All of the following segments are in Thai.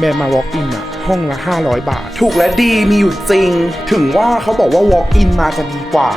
แม่มา walk in อะห้องละ 500 บาท ถูกและดีมีอยู่จริง ถึงว่าเขาบอกว่า walk in มาจะดีกว่า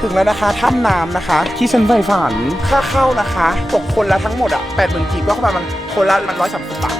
ถึงแล้วนะคะถ้ำน้ำนะคะ ที่ฉันใฝ่ฝันค่าเข้านะคะตกคนละทั้งหมดอะแปดหมื่นกีบก็ประมาณคนละมันร้อยสามสิบบาท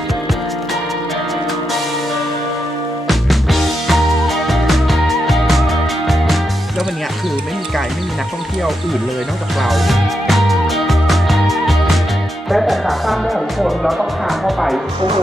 แล้ววันเนี้ยคือไม่มีไกด์ไม่มีนักท่องเที่ยวอื่นเลยนอกจากเรา คนแล้วต้องทางเข้าไป โอ้โห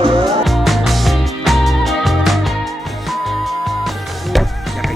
ใหญ่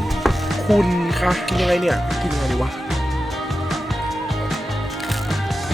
คุณคะกินยังไงเนี่ย กินยังไงดีวะ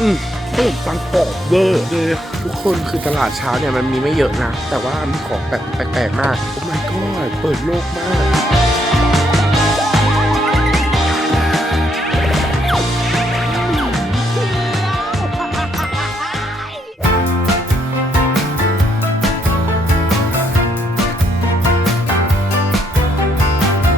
อืมเพิ่มตังกอกเวอร์เลยทุกคนคือตลาดเช้าเนี่ยมันมีไม่เยอะนะ แต่ว่ามีของแบบแปลกๆมาก โอ้ my god เปิดโลกมาก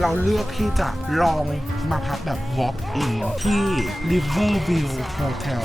เราเลือกที่จะลองมาพักแบบ walk in ที่ River View Hotel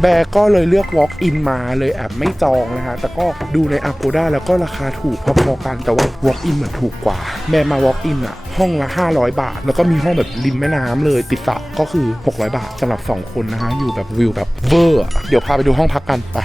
แบร์ก็เลยเลือก walk in มาเลยแอบไม่จองนะคะแต่ก็ดูใน Agoda แล้วก็ราคาถูกพอๆกันแต่ว่า walk in เหมือนถูกกว่า แบร์มา walk in อะห้องละ 500 บาท แล้วก็มีห้องแบบริมแม่น้ำเลยติดสระก็คือ 600 บาทสำหรับ 2 คนนะคะอยู่แบบวิวแบบเวอร์เดี๋ยวพาไปดูห้องพักกันไป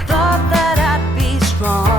strong.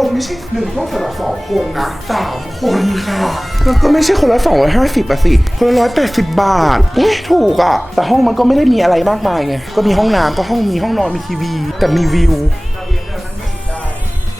คนไม่ใช่หนึ่งห้องสำหรับสองคนนะสามคนค่ะมันก็ไม่ใช่คนละสองร้อยห้าสิบอะสิ คนละร้อยแปดสิบบาทอุ้ยถูกอะแต่ห้องมันก็ไม่ได้มีอะไรมากมายไง ก็มีห้องน้ำก็ห้องมีห้องนอนมีทีวี แต่มีวิว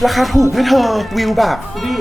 ราคาถูกไหมเธอวิวแบบดูดิ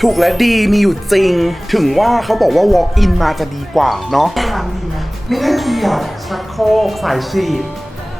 ถูกและดีมีอยู่จริง ถึงว่าเขาบอกว่า walk in มาจะดีกว่าเนาะทางดีไหมไม่น่าเกลียดชักโครกสายฉีด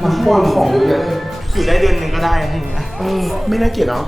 มันวางของเยอะเลยอยู่ได้เดือนหนึ่งก็ได้อะไรอย่างเงี้ยเออ ไม่น่าเกลียดเนาะ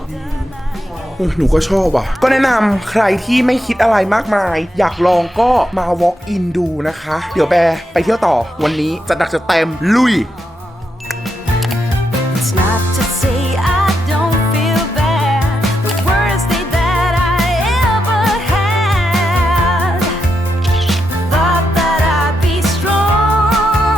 เออหนูก็ชอบอะ ก็แนะนำใครที่ไม่คิดอะไรมากมาย อยากลองก็มา walk in ดูนะคะ เดี๋ยวแบร์ไปเที่ยวต่อวันนี้จะดักจะเต็มลุย It's not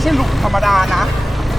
ไม่ใช่หลุมธรรมดานะ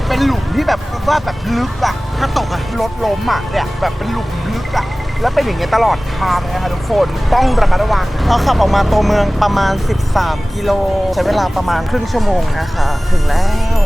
เป็นหลุมที่แบบว่าแบบลึกอะถ้าตกอะรถล้มอะเนี่ยแบบเป็นหลุมลึกอะแล้วเป็นอย่างเงี้ยตลอดทางเลยนะคะทุกคนต้องระมัดระวังเราขับออกมาตัวเมืองประมาณ 13 กิโล ใช้เวลาประมาณครึ่งชั่วโมงนะคะ ถึงแล้ว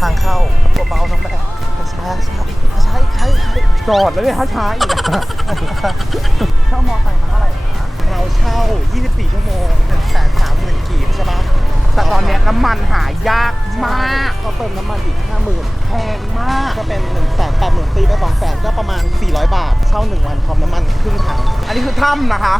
ทางเข้าตัวเบาทั้งแบบช้าช้าช้าใช่ใช่จอดแล้วเนี่ยช้าๆอีกอะเช่ามอไซค์มาเท่าไหร่นะเราเช่า 24 ชั่วโมงหนึ่งแสนสามหมื่นกีบใช่ปะแต่ตอนเนี้ยน้ำมันหายากมาก เขาเติมน้ำมันอีกห้าหมื่นแพงมาก ก็เป็น1นึ่งแสนแปดหมื่นตีไปสองแสนก็ประมาณ 400 บาท เช่า 1 วันพร้อมน้ำมันครึ่งถังอันนี้คือถ้ำนะคะ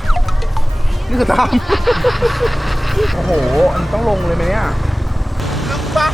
นี่คือถ้ำ โอ้โห อันนี้ต้องลงเลยไหมเนี่ยลึกปะ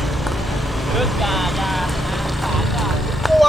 ลึกกากากลัว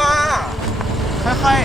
ค่อย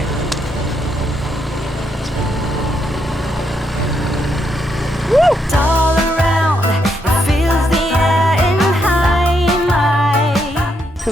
It's all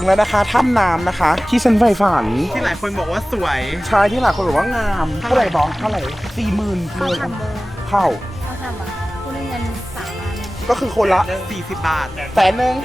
งแล้วนะคะถ้ำน้ำนะคะ ที่ฉันใฝ่ฝันๆที่หลายคนบอกว่าสวย ชายที่หลายคนบอกว่างามเท่าไหร่บอสเท่าไหร่สี่หมื่นหมื่นเข้าเขาทำอะคุณได้เงินสามล้านเนี่ยก็คือคนละ40 บาทแสนหนึ่ง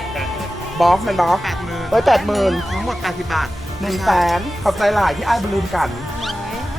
บอสมันบอส8หมื่นไว้แปดหมื่นทั้งหมด80บาทหนึ่งแสนขอบใจหลายที่อ้ายบรรลืมกัน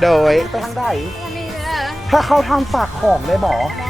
โดยไปทางใดอันนี้เด้อถ้าเข้าทางฝากของได้บอได้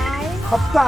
ขอบใจ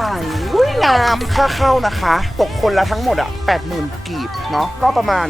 อุ้ยงามค่าเข้านะคะ ตกคนละทั้งหมดอะ 80,000 กีบเนาะก็ประมาณ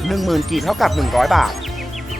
10,000 กีบเท่ากับ 100 บาท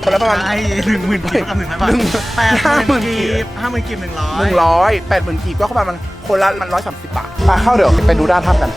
คนละประมาณ ใช่หนึ่งหมื่นกีบกับหนึ่งร้อยบาทหนึ่งแปดห้าหหมื่มื่นนกีกีบบ ห้าหมื่นกีบหนึ่งร้อย 100 80,000 กีบก็ประมาณคนละมัน130 บาทมาเข้าเดี๋ยวไปดูด้านถ้ำกัน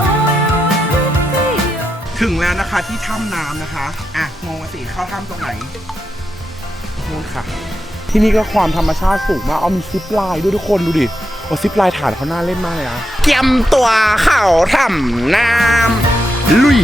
Oh, where would it be? ถึงแล้วนะคะที่ถ้ำน้ำนะคะ อะงงสิเข้าถ้ำตรงไหนนู่นค่ะ ที่นี่ก็ความธรรมชาติสูงมากเอามีซิปไลน์ด้วยทุกคนดูดิโอ้ซิปไลน์ฐานเขาน่าเล่นมากเลยนะเกียมตัวเข่าถ้ำน้ำลุย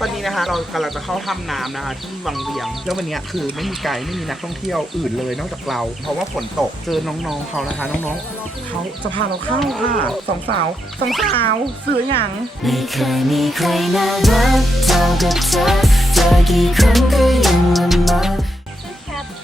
ตอนนี้นะคะเรากำลังจะเข้าถ้ำน้ำนะคะที่วังเวียงแล้ววันเนี้ยคือไม่มีไกด์ไม่มีนักท่องเที่ยวอื่นเลยนอกจากเรา เพราะว่าฝนตกเจอน้องๆเขานะคะ น้องๆเขาจะพาเราเข้าค่ะสองสาวสองสาวเสือหยังไม่เคยมีใครน่ารักเท่ากับเธอเจอกี่ครั้งก็ยังละเมอ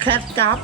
แคทกับ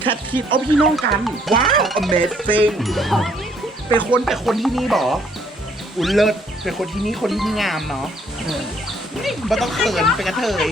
แคทคิดเอาพี่น้องกัน ว้าว amazing เป็นคนแต่คนที่นี่บออุ่นเลิศเป็นคนที่นี่คนที่นี่งามเนาะเออไม่ต้องเขินเป็นกระเทย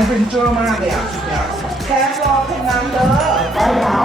อะแอดเวนเจอร์มากเลยอะเนี่ยแคทรอเพลงนั้นเด้อไปเท้า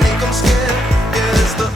Make 'em scared, yeah, it's the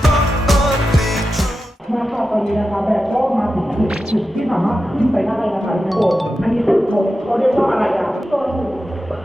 ugly truth. มาต่อไปนี้นะคะแบบก็มาถึงจุดจุดที่สามารถขึ้นไปได้นะคะทุกคนอันนี้คือเขาเขาเรียกว่าอะไรอะก่อนหิน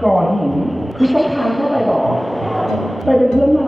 ก่อนหินคือต้องทางเข้าไปหรอไปเป็นเพื่อนน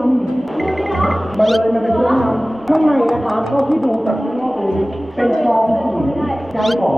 ำมาเลยมาเป็นเพื่อนนำข้างในนะคะเท่าที่ดูจากข้างนอกเลยเป็นคลองหินไกลหรอ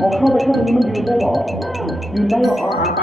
ออกเข้าไปแค่ตรงนี้มันยืนได้หรอ ยืนได้หรออ๋ออะไป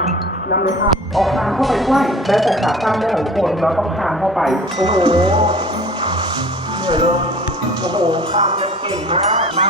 นำเลยค่ะออกทางเข้าไปไขว้แล้วแต่ขาตั้งได้หลายคนแล้วต้องทางเข้าไป โอ้โหเหนื่อยเลยโอ้โหข้ามยังเก่งมากมา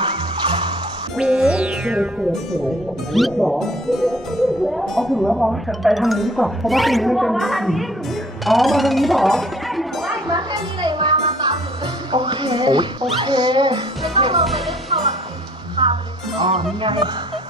โอ้ยสวยสวยสวยนี่หรอเอาถึงแล้วพอฉันไปทางนี้ดีกว่าเพราะว่าตรงนี้มันเป็นอ๋อมาทางนี้เหรอไม่มาแค่นี้เลยมามาตามหนูโอเคโอเค ไง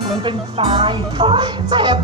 มันเป็นทรายโอ๊ยเจ็บ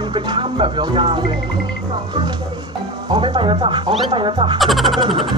มันเป็นถ้ำแบบยาวๆเลยอ๋อไม่ไปแล้วจ้ะอ๋อไม่ไปแล้วจ้ะ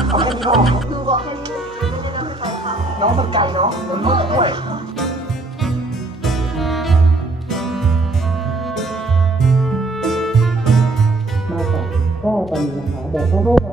เอาแค่นี้พอดูบอกแค่นี้ไม่ได้ต้องไปเขาน้องมันไกลเนาะมันมืดด้วยมาต่อก็ตอนนี้นะคะแบบเข้าร่วม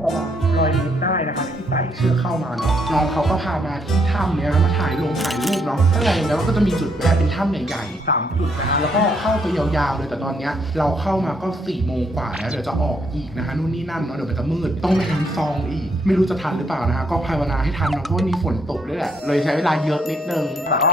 ได้นะคะที่เชือกเข้ามาเนาะน้องเขาก็พามาที่ถ้ำเนี้ยมาถ่ายลงถ่ายรูปเนาะข้างในเนี้ยก็จะมีจุดแวะเป็นถ้ำใหญ่ๆสามจุดนะคะแล้วก็เข้าไปยาวๆเลยแต่ตอนเนี้ยเราเข้ามาก็สี่โมงกว่าแล้วเดี๋ยวจะออกอีกนะคะนู่นนี่นั่นเนาะเดี๋ยวมันจะมืดต้องไปทำซองอีก ไม่รู้จะทันหรือเปล่านะคะก็ภาวนาให้ทันเนาะเพราะว่ามีฝนตกด้วยแหละเลยใช้เวลาเยอะนิดนึงแต่ก็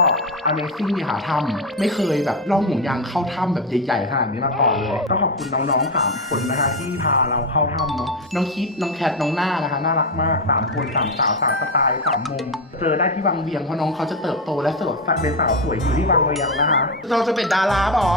Amazing ดีหาถ้ำไม่เคยแบบล่องห่วงยางเข้าถ้ำแบบใหญ่ๆขนาดนี้มาก่อนเลยก็ขอบคุณน้องๆสามคนนะคะที่พาเราเข้าถ้ำเนาะน้องคิดน้องแคทน้องหน้านะคะน่ารักมากสามคนสามสาวสามสไตล์สามมุม เจอได้ที่วังเวียงเพราะน้องเขาจะเติบโตและสดเป็นสาวสวยอยู่ที่วังเวียงนะคะ เราจะเป็นดาราบอ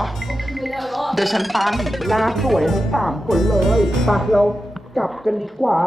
เดี๋ยวฉันปันหน้าสวยทั้งสามคนเลยไปเรากลับกันดีกว่า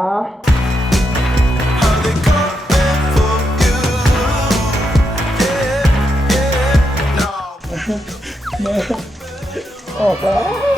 How they coming for you? Yeah, yeah, no. ออกแล้ว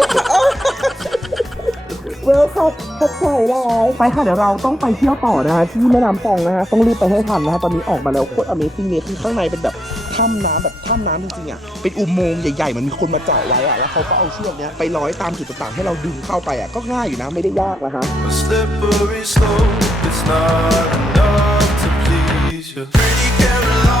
เวลคับทักไข่ลายไปค่ะเดี๋ยวเราต้องไปเที่ยวต่อนะฮะที่แม่น้ำปองนะฮะต้องรีบไปให้ทันนะฮะตอนนี้ออกมาแล้วโคตร Amazing เลยคือข้างในเป็นแบบถ้ำน้ำแบบถ้ำน้ำจริงๆอะเป็นอุโมงค์ใหญ่ๆมันมีคนมาเจาะไว้อะแล้วเขาก็เอาเชือกเนี้ยไปร้อยตามจุดต่างๆให้เราดึงเข้าไปอะก็ง่ายอยู่นะไม่ได้ยากนะฮะ A slippery slope, it's not enough to please you. Pretty Caroline,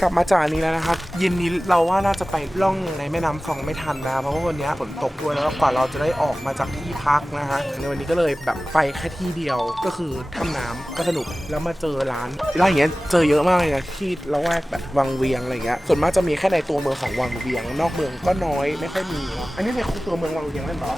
กลับมาจากนี้แล้วนะครับเย็นนี้เราว่าน่าจะไปล่องในแม่น้ำคลองไม่ทันนะเพราะว่าวันนี้ฝนตกด้วยแล้วกว่าเราจะได้ออกมาจากที่พักนะฮะในวันนี้ก็เลยแบบไปแค่ที่เดียวก็คือถ้ำน้ำก็สนุกแล้วมาเจอร้านร้านอย่างเงี้ยเจอเยอะมากเลยนะที่ละแวกแบบวังเวียงอะไรเงี้ยส่วนมากจะมีแค่ในตัวเมืองของวังเวียง นอกเมืองก็น้อยไม่ค่อยมีเนาะอันนี้ในตัวเมืองวังเวียงนั่นเหรอ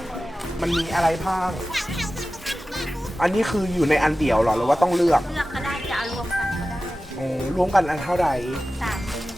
มันมีอะไรบ้างอันนี้คืออยู่ในอันเดียวเหรอหรือว่าต้องเลือกเลือก อ๋อรวมกันอันเท่าใดสามหมื่น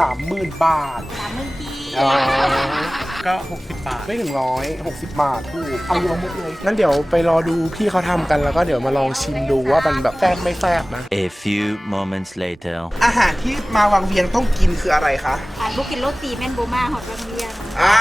สามหมื่นบาท สามหมื่นกีอ๋อก็60บาท ไม่ถึงร้อย60บาทถูกเอารวมหมดเลยงั้นเดี๋ยวไปรอดูพี่เขาทำกันแล้วก็เดี๋ยวมาลองชิมดูว่ามันแบบแซ่บไม่แซ่บนะ A few moments later. อาหารที่มาวังเวียงต้องกินคืออะไรคะอ่านบุกินโรตีแม่นโบมาหอดบางเรียนอ่า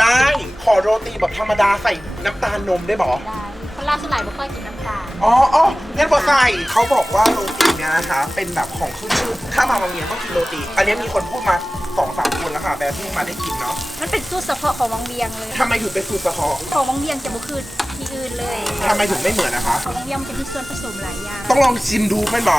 ได้ขอโรตีแบบธรรมดาใส่น้ำตาลนมได้บอได้คน ลาวสลายบ่ค่อยกินน้ำตาล อ๋ออ๋องั้นพอใส่เขาบอกว่าโรตีเนี่ยนะคะ เป็นแบบของขึ้นชื่อ ถ้ามาวังเวียงต้องกินโรตี อันนี้มีคนพูดมาสองสามคนแล้วค่ะแบบที่มาได้กินเนาะมันเป็นสูตรเฉพาะของวังเวียงเลยทำไมถึงเป็นสูตรเฉพาะของวังเวียงจะบ่คือที่อื่นเลยทำไมถึงไม่เหมือนนะคะ ของวังเวียงมันจะมีส่วนผสมหลายอย่าง ต้องลองชิมดูแม่นบอ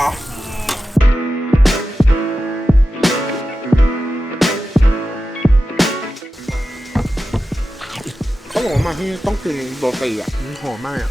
บอกว่ามาที่นี่ต้องกินโรตีอะมันหอมมากอะ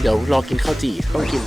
เดี๋ยวรอกินข้าวจี่ต้องกิน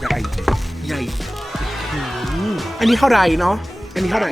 ใหญ่ใหญ่อื้อหืออันนี้เท่าไหร่เนาะอันนี้เท่าไหร่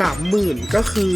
สามหมื่นก็คือ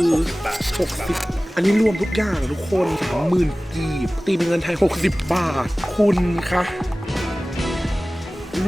หกสิบ อันนี้รวมทุกอย่างทุกคนสามหมื่นกีบ ตีเป็นเงินไทยหกสิบบาท คุณคะ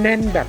แน่นแบบ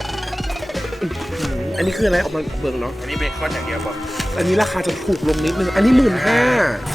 อื้อหืออันนี้คืออะไรออกมาเบิ่งเนาะ อันนี้เบคอนอย่างเดียวป่ะอันนี้ราคาจะถูกลงนิดนึง อันนี้หมื่นห้า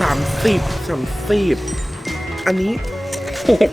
สามสิบสามสิบอันนี้หก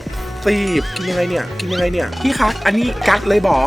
สิบกินยังไงเนี่ย กินยังไงเนี่ย พี่คะ อันนี้กัดเลยบอ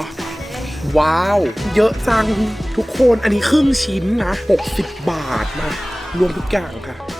ว้าว เยอะจังทุกคน อันนี้ครึ่งชิ้นนะ 60 บาทมารวมทุกอย่างค่ะหอม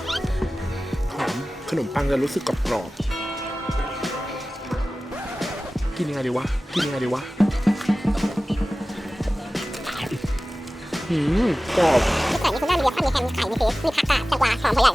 ขนมปังจะรู้สึกกรอบๆกินยังไงดีวะ กินยังไงดีวะหืมกรอบไก่มีคุณย่ามีเบคอนมีแฮมมีไข่มีเฟสมีผักกาดแตงกวาหอมหัวใหญ่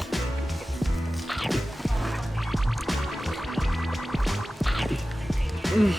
อืม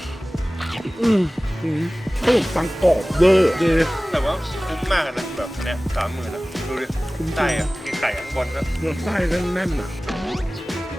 อืมขนมปังกรอบเวอร์เดยแต่ว่าคุ้มมากนะแบบเนี้ยสามหมื่นนะดูดิคุ้มจริงไส้อะมีไข่ข้างบนก็เนื้อไส้แน่นๆอะ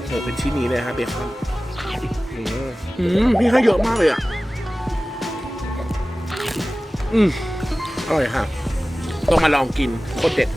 โหเป็นชิ้นนี้เลยฮะเบคอนอืมอืมพี่ให้เยอะมากเลยอะ อืมอร่อยค่ะต้องมาลองกินโคตรเด็ด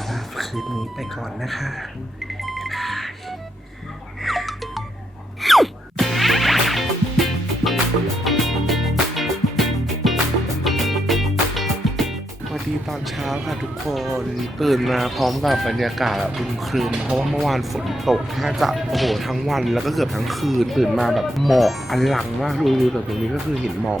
ตื่นมาพร้อมกับบรรยากาศแบบอึมครึมเพราะว่าเมื่อวานฝนตกแทบจะโอ้โหทั้งวันแล้วก็เกือบทั้งคืน ตื่นมาแบบหมอกอันหลังมากดูดูแต่ตรงนี้ก็คือเห็นหมอก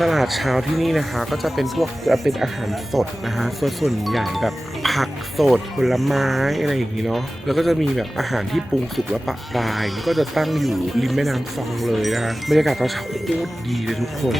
ตลาดเช้าที่นี่นะคะ ก็จะเป็นพวกจะเป็นอาหารสดนะคะส่วนส่วนใหญ่แบบผักสดผลไม้อะไรอย่างนี้เนาะแล้วก็จะมีแบบอาหารที่ปรุงสุกแล้วปะปลาย ก็จะตั้งอยู่ริมแม่น้ำซองเลยนะคะบรรยากาศตอนเช้าโคตรดีเลยทุกคน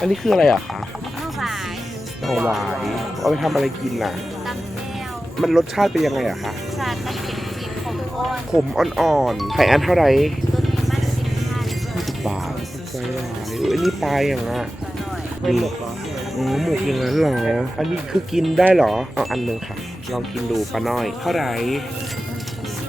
อันนี้คืออะไรอะคะ เอาไว้เอาไปทำอะไรกินล่ะ ตำแก้วมันรสชาติเป็นยังไงอะคะ ชาตินักกินจีนของอ้อนขมอ่อนๆไข่อันเท่าไหร่ตัวนี้มันสิบพันยี่สิบบาทใจร้ายเอ้ยนี่ปลายอย่างอะไม่หมกเหรออ๋อหมกอย่างนั้นเหรอ อันนี้คือกินได้เหรอ เอาอันหนึ่งค่ะ ลองกินดูปลาน้อย เท่าไหร่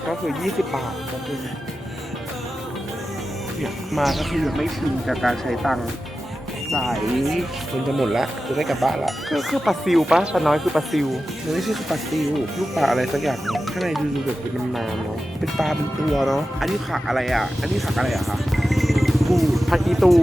ก็คือ 20 บาทก็คือเนี่ยมาก็คือไม่ชินจากการใช้ตังค์ จ่ายมันจะหมดละจะได้กลับบ้านละคือคือปลาซิวปะปลาน้อยคือปลาซิวมันไม่ใช่คือปลาซิวลูกปลาอะไรสักอย่างหนึ่งข้างในดูแบบเป็นน้ำๆเนาะเป็นปลาเป็นตัวเนาะอันนี้ผักอะไรอะ อันนี้ผักอะไรอะคะกูดผักอีตู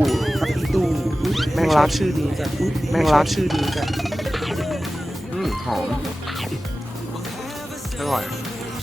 ผักอีตูอุ๊ยแมงลักไชอบชื่อนี้จ้ะอุ๊ยแมงลักไชอบชื่อนี้จ้ะอืมหอมอร่อย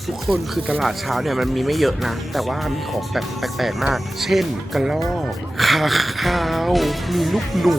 ทุกคนคือตลาดเช้าเนี่ยมันมีไม่เยอะนะ แต่ว่ามีของแปลกๆมาก เช่นกระรอกคาคาว มีลูกหนู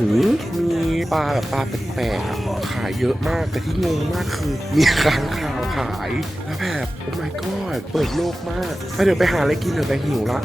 มีปลาแบบปลาแปลกๆขายเยอะมากแต่ที่งงมากคือ มีค้างคาวขายแล้วแบบโอ้ my god เปิดโลกมากไปเดี๋ยวไปหาอะไรกินเดี๋ยวไปหิวละ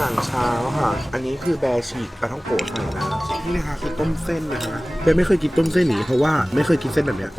หารเช้าค่ะ อันนี้คือแบร์ฉีกปลาท่องโกะใส่นะนี่นะคะคือต้มเส้นนะคะแบร์ไม่เคยกินต้มเส้นหนีเพราะว่าไม่เคยกินเส้นแบบเนี้ย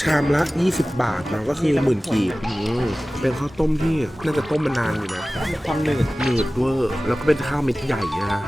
ชามละ 20 บาทเนาะก็คือหมื่นกีบอืมเป็นข้าวต้มที่น่าจะต้มมานานอยู่นะความหนืดหนืดเวอร์แล้วก็เป็นข้าวเม็ดใหญ่นะ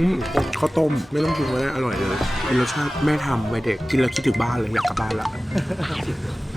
อืมข้าวต้มไม่ต้องปรุงก็ได้อร่อยเลย เป็นรสชาติแม่ทำไว้เด็กกินแล้วคิดถึงบ้านเลยอยากกลับบ้านละ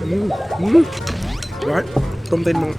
อืมอืมร้อยต้มเส้นมัง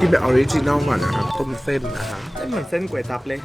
กินแบบออริจินอลก่อนนะครับต้มเส้นนะครับเหมือนเส้นก๋วยจับเลย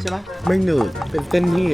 ใช่ปะไม่หนืดเป็นเส้นที่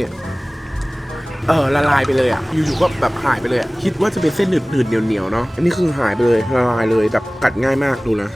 เออละลายไปเลยอะอยู่ๆก็แบบหายไปเลยอะคิดว่าจะเป็นเส้นหนืดหนืดๆเหนียวเหนียวๆเนาะอันนี้คือหายไปเลยละลายเลยแบบกัดง่ายมากดูนะ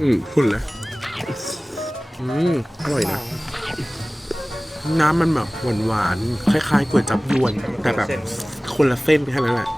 อืมพุ่นแล้ว อืมอร่อยนะ น้ำมันแบบหวานๆ คล้ายๆก๋วยจับยวน แต่แบบคนละเส้นแค่นั้นแหละ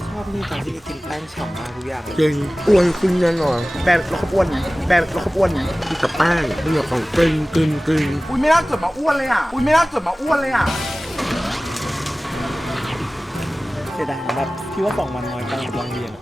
ชอบนี่ตอนที่กินแป้งฉ่ำมากทุกอย่างเลยจริงอ้วนขึ้นแน่นอนแบบเราขบอ้วนไงแบบเราขบอ้วนไงที่กับแป้งเป็นแบบของกรึงกรึงกรึงอุ้ยไม่น่าเกิดมาอ้วนเลยอะอุ้ยไม่น่าเกิดมาอ้วนเลยอะเสียดายแบบที่ว่าสองวันน้อยไปบางเรียน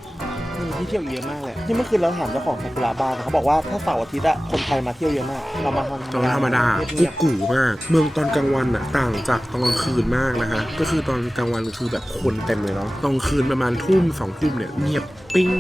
มีที่เที่ยวเยอะมากเลยที่เมื่อคืนเราถามเจ้าของซากุระบาร์เขาบอกว่าถ้าเสาร์อาทิตย์อะคนไทยมาเที่ยวเยอะมาก เรามาตอนธรรมดาเงีกุ๊ยกบกูมาก เมืองตอนกลางวันอะต่างจากตอนกลางคืนมากนะคะ ก็คือตอนกลางวันคือแบบคนเต็มเลยเนาะตอนกลางคืนประมาณทุ่มสองทุ่มเนี่ยเงียบปิ้ง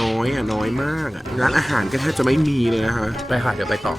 น้อยอะน้อยมากอะร้านอาหารก็แทบจะไม่มีเลยนะคะไปค่ะเดี๋ยวไปต่อ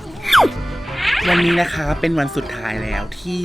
วันนี้นะคะเป็นวันสุดท้ายแล้วที่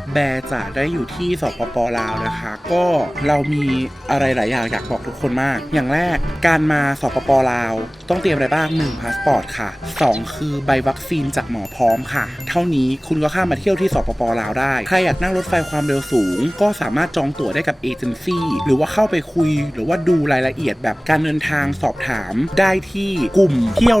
แบร์จะได้อยู่ที่สปปลาวนะคะ ก็เรามีอะไรหลายอย่างอยากบอกทุกคนมาก อย่างแรกการมาสปปลาว ต้องเตรียมอะไรบ้าง1พาสปอร์ตค่ะ 2 คือใบวัคซีนจากหมอพร้อมค่ะ เท่านี้คุณก็ข้ามมาเที่ยวที่สปปลาวได้ใครอยากนั่งรถไฟความเร็วสูง ก็สามารถจองตั๋วได้กับเอเจนซี่หรือว่าเข้าไปคุย หรือว่าดูรายละเอียดแบบการเดินทางสอบถาม ได้ที่กลุ่มเที่ยว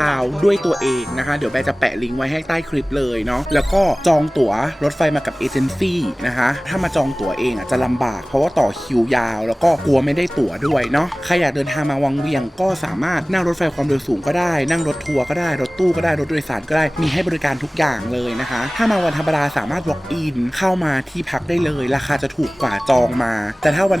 ลาวด้วยตัวเองนะคะ เดี๋ยวแบร์จะแปะลิงก์ไว้ให้ใต้คลิปเลยเนาะแล้วก็จองตั๋วรถไฟมากับเอเจนซี่นะคะถ้ามาจองตั๋วเองอะจะลำบาก เพราะว่าต่อคิวยาว แล้วก็กลัวไม่ได้ตั๋วด้วยเนาะใครอยากเดินทางมาวังเวียงก็สามารถนั่งรถไฟความเร็วสูงก็ได้ นั่งรถทัวร์ก็ได้รถตู้ก็ได้รถโดยสารก็ได้มีให้บริการทุกอย่างเลยนะคะ ถ้ามาวันธรรมดาสามารถ walk in เข้ามาที่พักได้เลย ราคาจะถูกกว่าจองมา แต่ถ้าวัน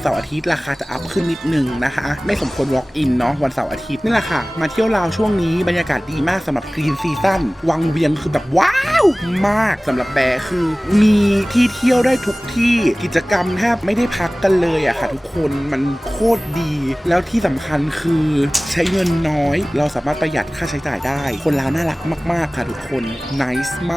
เสาร์อาทิตย์ราคาจะอัพขึ้นนิดนึงนะคะ ไม่สมควร walk in เนาะวันเสาร์อาทิตย์นี่แหละค่ะ มาเที่ยวลาวช่วงนี้บรรยากาศดีมากสำหรับ green season วังเวียงคือแบบว้าวมากสำหรับแบร์คือ มีที่เที่ยวได้ทุกที่กิจกรรมแทบไม่ได้พัก กันเลยอะค่ะทุกคนมันโคตรดี แล้วที่สำคัญคือใช้เงินน้อย เราสามารถประหยัดค่าใช้จ่ายได้ คนลาวน่ารักมาก ๆ ค่ะทุกคนน i c e ม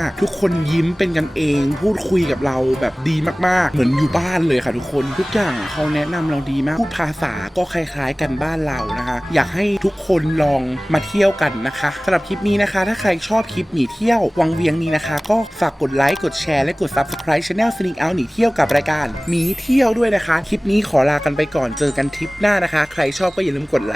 าก ทุกคนยิ้มเป็นกันเอง พูดคุยกับเราแบบดีมากๆ เหมือนอยู่บ้านเลยค่ะทุกคนทุกอย่างเขาแนะนำเราดีมากพูดภาษาก็คล้าย ๆ กันบ้านเรานะคะ อยากให้ทุกคนลองมาเที่ยวกันนะคะสำหรับคลิปนี้นะคะ ถ้าใครชอบคลิปหนีเที่ยววังเวียงนี้นะคะ ก็ฝากกดไลค์กดแชร์และกด subscribe channel Sneak Out หนีเที่ยวกับรายการหนีเที่ยวด้วยนะคะคลิปนี้ขอลากันไปก่อนเจอกันทริปหน้านะคะ ใครชอบก็อย่าลืมกดไล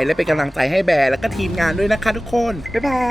ค์และเป็นกำลังใจให้แบร์และก็ทีมงานด้วยนะคะทุกคน บ๊ายบา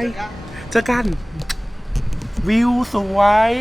ย เจอกัน วิวสวย